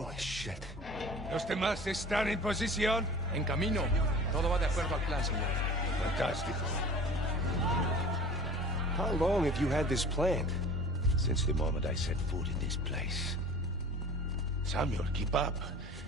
Holy shit. ¿Los demás están en posición? En camino. Todo va de acuerdo al plan, señor. Fantástico. How long have you had this planned? Since the moment I set foot in this place. Samuel, keep up.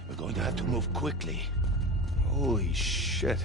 We're going to have to move quickly. Holy shit.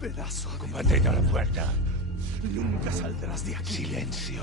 Pedazo de... Combate a la puerta. Nunca saldrás de aquí. Silencio.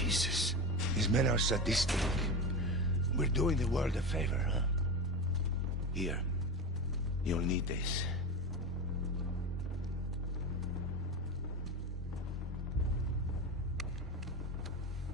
Jesus. These men are sadistic. We're doing the world a favor, huh? Here. You'll need this.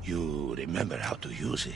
You remember how to use it?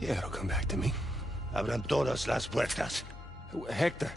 Yeah, it'll come back to me. Abran todas las puertas. Hector,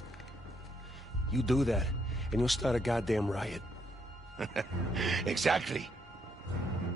you do that, and you'll start a goddamn riot. exactly.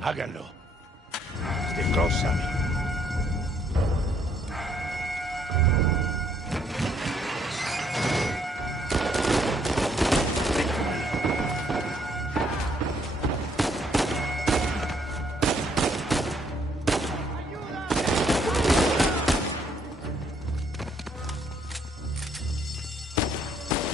Háganlo. Stay close, Sammy.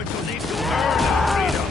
We're need to earn our freedom.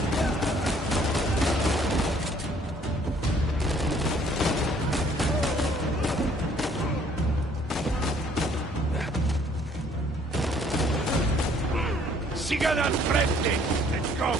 Sigan al frente. Let's go.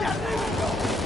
Take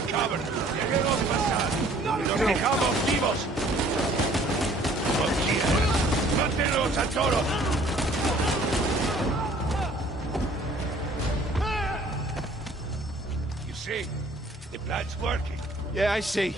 cover. Déjenos pasar. Los dejamos vivos. Tranquila. Mátenlos a todos. You see, the plan's working. Yeah, I see.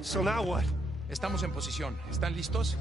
So now what? Estamos en posición. ¿Están listos?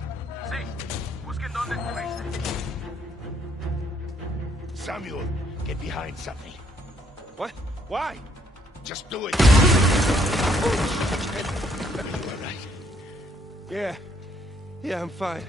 Samuel, get behind something. What? Why? Just do it. You all right? Yeah. Yeah, I'm fine.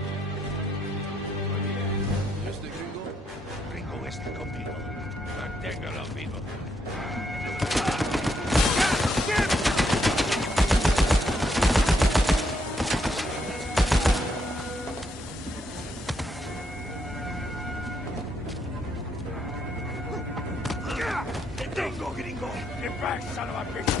Get back, son of a bitch.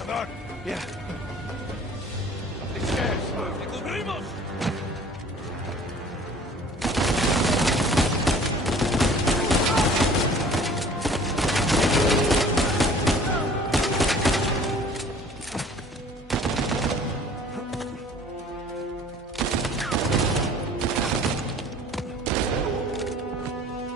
Come on. Yeah.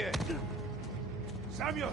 Bien. Samuel.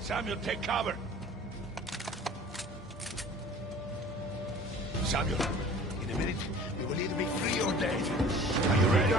Samuel, take cover. Samuel, in a minute, we will either be free or dead. Are you ready?